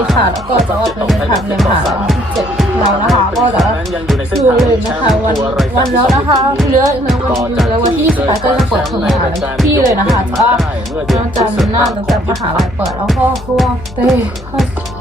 ีค่ะแล้วก็จะเป็นเดินทางเดินทางที่เจ็ดเรานะคะก็จะดูเลยนะคะวันวันแล้วนะคะเหลือในวันนี้เหลือวันที่28ก็จะเปิดเทอมมหาลัยที่เลยนะคะแต่ว่าวันจันทร์หน้าตั้งแต่มหาลัยเปิดแล้วก็คือว่าเต้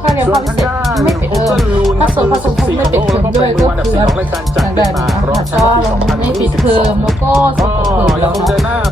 ถ้าเรียนภาคพิเศษไม่ปิดเทอมถ้าส่วนผสมไม่ปิดเทอมด้วยก็คืออย่างใดนะคะก็ไม่ปิดเทอมแล้วก็สอบเทอมแล้ว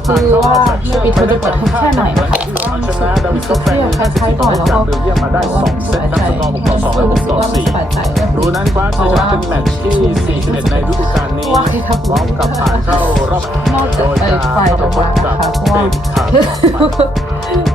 คือว่าไม่ปิดเทอมจะเปิดเทอมแค่ไหนนะคะ ก็รู้สึกรู้สึกเครียดคล้ายๆก่อนแล้วก็เบลเยียมมาได้สองเซตครับสกอร์หกต่อสองและหกต่อสี่รูนั้นคว้าชัยชนะเป็นแมตช์ที่41ในฤดูกาลนี้ว้ารับพร้อมกับผ่านเข้ารอบโดยการงเข้านะพบเพราะว่ากับเตวิดขาด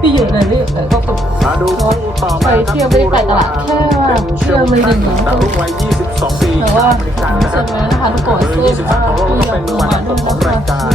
พี่อยู่เลยรีบเลยก็ตกมาดูคู่ต่อไปเที่ยวไม่ได้ไปตลาดแค่เที่ยวไม่ด้หนึ่งดาวรุ่งวัย22ปีแต่ว่าอเมริกันะคเสรัร็บจแล้วนะคะทุกคนเบอซึ่งร์23ของโลกแล้วก็เป็นมือใหม่ล่าสุดของรายการ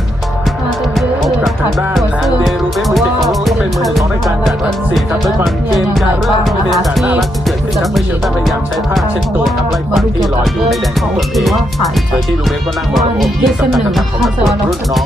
พบกับทางด้านคนนะซึ่งเดรูเบนมือเจ็ดของโลกก็เป็นมือหนึ่งของรายการจากรัสเซียครับด้วยความเกมการเริ่มไม่ได้การน่ารักที่เกิดขึ้นครับเมื่อเชลตันพยายามใช้ผ้าเช็ดตัวครับไล่ควันที่ลอยอยู่ในแดงของตนเองว่าสายโดยที่ลูเบนก็นั่งมองโอ้โหกับกกระทำของนักเตะรุ่นน้อง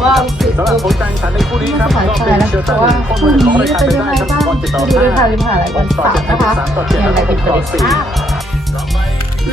สำหรับผลการแข่งขันในคู่นี้ครับสายก็ใจเป็นแล้วเชลเพตันราะว่าข้อพมืรุ่งอของนี้รายจะการเป็นไปยังไงได้ครับบ้างก่อนติดต่อดูห้าเลยค่ะริมหาลัยวันต่อเสาจากร์ไทยนะคะที่สามต่อเจ็ดมีนะอะไรครับเป็นต่อตัวสี่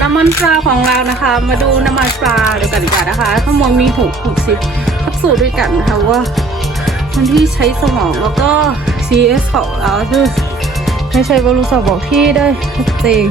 น้ำมันปลาของเรานะคะ มาดูน้ำมันปลาดียวกันดีกว่านะคะทั้งหมดมีหกหกสิบแคปซูลด้วยกันนะคะว่าคนที่ใช้สมองแล้วก็ CS ของเราคือให้ใช้บำรุงสมองที่ได้ชัดเจน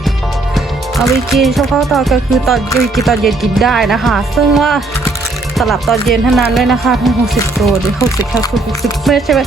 เอาไปกินเฉพาะตอนกลางคืนตอนกินตอนเย็นกินได้นะคะ ซึ่งว่าสลับตอนเย็นเท่านั้นด้วยนะคะทั้ง60ตัวหรือ60แคปซูล60เม็ดใช่ไหม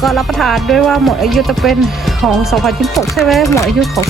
ก็รับประทานด้วยว่าหมดอายุจะเป็นของ 2026 ใช่ไหมหมดอายุของ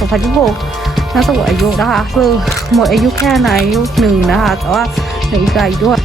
2026น่าจะหมดอายุนะคะคือหมดอายุแค่ไหนอายุหนึ่งนะคะ แต่ว่าในอีกอายุด้วย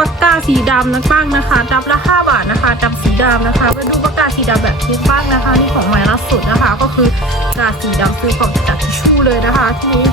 ปากกาสีดำนะบ้างนะคะดับละ 5 บาทนะคะดำสีดำนะคะไปดูปากกาสีดำแบบเทียบบ้างนะคะนี่ของใหม่ล่าสุดนะคะ ก็คือปากกาสีดำซื้อของจากทิชชู่เลยนะคะ ทีนี้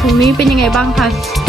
ถุงนี้เป็นยังไงบ้างคะ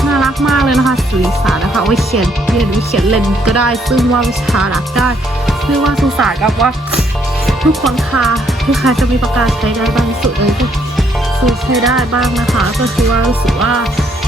น่ารักมากเลยนะคะสีสารนะคะไว้เขียนเรียนว้เขียนเลนก็ได้ ซึ่งว่าวิชารักได้เรียกว่าสุสานกับว่าทุกคนค่ะลูกค้าจะมีปากกาใช้ได้บ้างสุดเลยทุกคือใช้ได้บ้างนะคะ ก็คือว่ารู้สึกว่า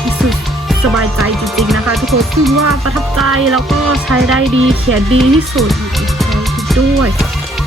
รู้สึก สบายใจจริงๆนะคะทุกคนซึ่งว่าประทับใจแล้วก็ใช้ได้ดีเขียนดีที่สุดด้วย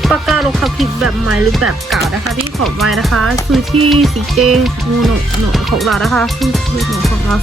ปากกาลงคำผิดแบบใหม่หรือแบบเก่านะคะ ที่ของไว้นะคะคือที่สีเจงูหนูหนูของเรานะคะคือหนูของเรา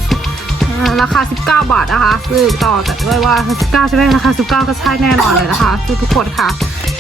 ราคา 19 บาทนะคะซึ่งต่อแต่ด้วยว่า 19 ใช่ไหมราคา 19 ก็ใช่แน่นอนเลยนะคะคือทุกคนค่ะ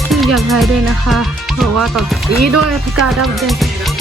คืออย่างไรด้วยนะคะเพราะว่าตอนนี้ด้วยปากกาดำเด่น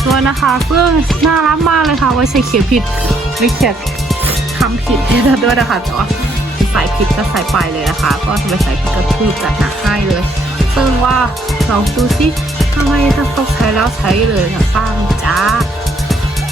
ด้วยนะคะซึ่งน่ารักมากเลยค่ะไว้ใช้เขียนผิดไม่เขียน ผิดด้วยนะคะแต่ว่าใส่ผิดก็ใส่ไปเลยนะคะ ก็ทำไมใส่ผิดก็คือจัดหนักให้เลย ซึ่งว่าลองดูสิทำไมถ้าต้องใช้แล้วใช้เลยนะป้างจ้า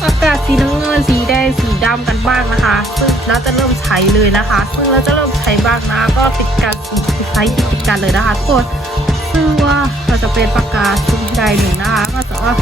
อากาศสีน้ำเงินสีแดงสีดำกันบ้างนะคะ ซึ่งเราจะเริ่มใช้เลยนะคะ ซึ่งเราจะเริ่มใช้บ้างนะ ก็ติดกันติดใช้ติดกันเลยนะคะทุกคนซึ่งว่าเราจะเป็นปากกาชิ้นใดหนึ่งนะคะก็จะว่า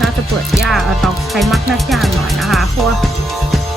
น่าจะเปิดยากเราต้องใช้มักหน้ายากหน่อยนะคะเพราะ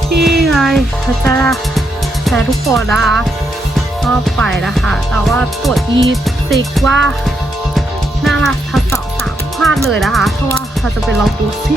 ที่ไงเราจะแต่ทุกคนนะคะก็ไปนะคะแต่ว่าตัวอีติกว่าน่ารักทั้งสองสามพลาดเลยนะคะ เพราะว่าเราจะไปลองดูสิ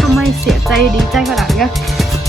ทำไมเสียใจดีใจขนาดนี้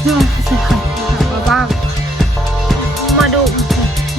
เรื่องใส่ขันมาบ้าง มาดู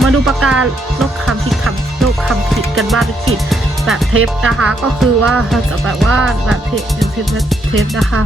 มาดูประกาโลกคำผิดคำโลกคำผิดกันบ้างผิดแบบเทปนะคะ ก็คือว่าเราจะแบบว่าแบบเทปเทปเทปนะคะ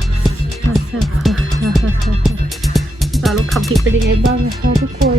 การลูกคำผิดเป็นยังไงบ้างนะคะทุกคน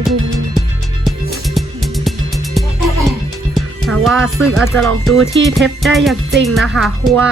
แต่ว่าซึ่งอาจจะลองดูที่เทปได้อย่างจริงนะคะเพราะว่า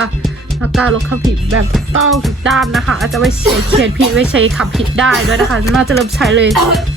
อาการลบคำผิดแบบต้องถูกด้านนะคะ อาจจะไม่ใช้เขียนผิดไม่ใช้คำผิดได้ด้วยนะคะน่าจะเริ่มใช้เลย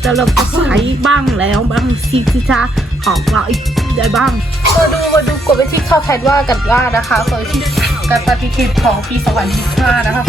จะเริ่มใช้บ้างแล้วบางซีซิจ้าของเราอีกได้บ้างมาดูมาดูกดไปที่ข้าแทว่ากันว่านะคะกดไปที่การปฏิทินของปี2025นะคะ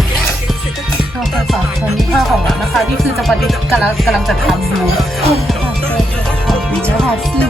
เข้าไปสองคนที่ห้าของเรานะคะ นี่คือจะปฏิกำลังกำลังจะทำดูนะคะซึ่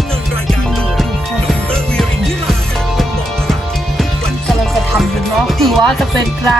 กำลังจะทำอยู่เนาะคือว่าจะเป็นไกล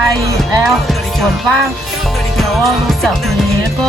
แล้วส่วนบ้างแล้วว่ารู้จักนี้แล้วก็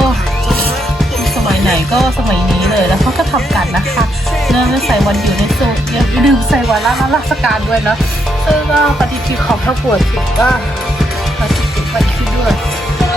สมัยไหนก็สมัยนี้เลยแล้วเขาก็ทำกันนะคะเนื่องจากใส่วันอยู่ในโซนยังดื่มใส่วันละราชการด้วยเนาะซึ่งก็ปฏิทินของพระปวดถือว่าปฏิทินปฏิทินด้วย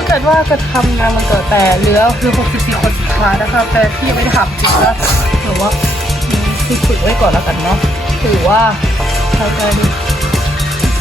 เกิดว่าจะทำงานมันเกิดแต่เหลือคือ 64 คนสุดท้ายนะคะ แต่ที่ยังไม่ได้ทำจริงแล้วหรือว่าที่ฝึกไว้ก่อนแล้วกันเนาะถือว่าเข้าใจดี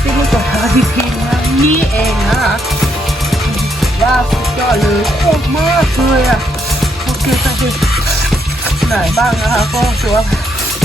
ซึ่งเมื่อก่อนทำทีทีนะนี่เองนะคะว่าสุดยอดเลยชอบมากเลยอะโอเคค่ะคือไหนบ้างนะคะ ก็ถือว่า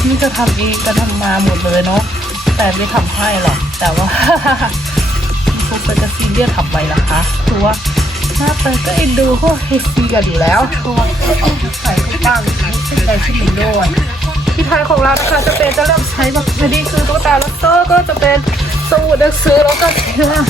นี่จะทำเองจะทำมาหมดเลยเนาะแต่ไม่ทำให้หรอกแต่ว่า คงจะซีเรียสทำไปละคะคือว่าหน้าตาก็เอ็นดูพวกเฮซีกันอยู่แล้วตัวก็ต้งใส่เข้าบ้างเป็นใจที่หนึ่งด้วยที่ท้ายของเรานะคะจะเป็นจะเริ่มใช้แบบไม่ได้ซื้อตุ๊กตาแล้วก็ก็จะเป็นสมุดหนังสือแล้วก็เขียน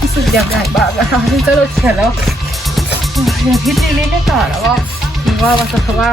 รู้สึกอย่างใหญ่บ้างนะคะที่จะเริ่มเขียนแล้วอย่างพิดนิดนิดหน่อแล้วก็คิดว่ามันจะเพราะว่า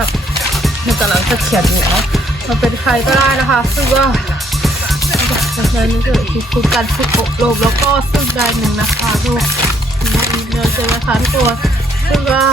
มันกำลังจะเขียนอยู่เนาะมันเป็นใครก็ได้นะคะ ซึ่งว่า จากนั้นก็คือฝึกการฝึกอบรมแล้วก็ซึ่งได้หนึ่งนะคะดูเดินเจอนะคะทุกคนซึ่งว่า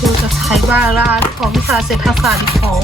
ดูจะใช้บ้าราของวิชาเศรษฐศาสตร์ของ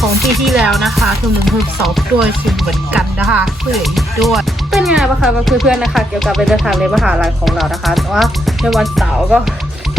ของปีที่แล้วนะคะถึงหนึ่งถึงสองด้วยซึ่งเหมือนกันนะคะเพื่ออีกด้วยเป็นยังไงบ้างคะเพื่อนๆนะคะ เกี่ยวกับเป็นทางในมหาลัยของเรานะคะแต่ว่าในวันเสาร์ก็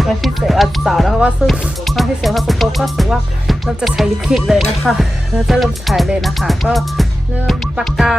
วันที่เสวันเสาร์นะคะว่าซึ่งวันที่เสียพาสปอร์ตก็ถือว่าเราจะใช้ลิควิดเลยนะคะเราจะเริ่มใช้เลยนะคะ ก็ เริ่มปากกา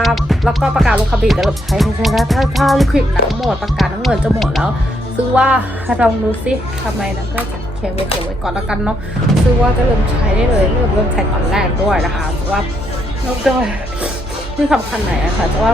แล้วก็ปากกาลูกคาบิจะเริ่มใช้ใช่ไหมถ้าถ้าลิควิดน้ำหมดปากกาน้ำเงินจะหมดแล้วซึ่งว่าลองดูซิทำไมนะก็จะเขียนไว้เก็บไว้ก่อนแล้วกันเนาะซึ่งว่าจะเริ่มใช้ได้เลยเริ่มเริ่มใช้ตอนแรกด้วยนะคะเพราะว่าแล้วก็ที่สำคัญไหนอะคะแต่ว่า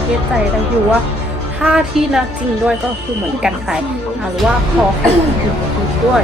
เทียใจได้อยู่ว่าถ้าที่นะจริงด้วยก็คือเหมือนกันใครอ่าหรือว่าพอให้ถูกด้วย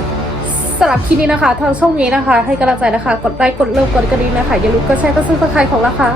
สำหรับคลิปนี้นะคะทางช่องนี้นะคะ ให้กำลังใจนะคะ กดไลค์กดเลิฟกดกระดิ่งนะคะ อย่าลืมกดแชร์ก็ซื้อใครของราคา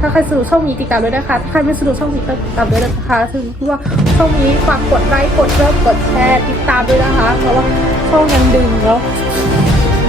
ถ้าใครสนุกช่องนี้ติดตามด้วยนะคะ ถ้าใครไม่สนุกช่องนี้ก็ติดตามด้วยนะคะถึงว่าช่องนี้ฝากกดไลค์กดเลิฟกดแชร์ติดตามด้วยนะคะ เพราะว่าช่องยังดึงแล้ว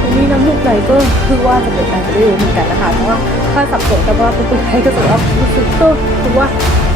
วันนี้น้ำมูกไหลก็คือว่าจะเป็นการรีวิวเหมือนกันนะคะเพราะว่าถ้าสับสนกันว่าเป็นคนไทยก็จะว่ารู้สึกก็คือว่า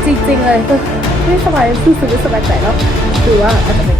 จริงๆเลยก็ไม่สบายรู้สึกไม่สบายใจแล้วคือว่าอาจจะเป็น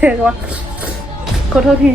เรียกว่าขอโทษที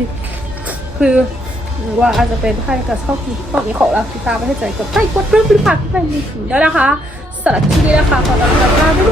คือือว่าอาจจะเป็นไข้กระชอกที่ตองมีของเราติดตามไม่ให้ใจกดไลค์กดเรื่องปินปากไปมีถึงแล้วนะคะสำหรับที่นี้นะคะขอลาไปก่อนบ๊ายบ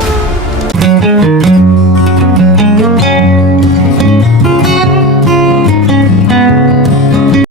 าย